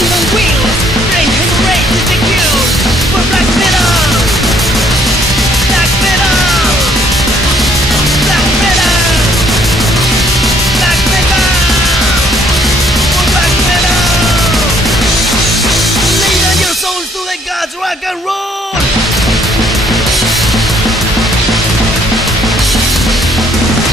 We.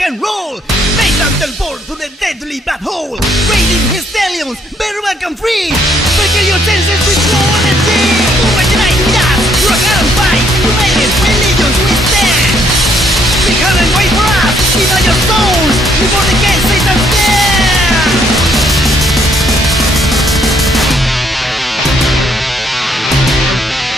rock and roll. Nathan del Ford to the deadly bat hole. Raiding his stallions, better come free. Break your chances with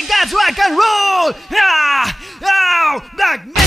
the gods rock and roll! Ah! Ow! Black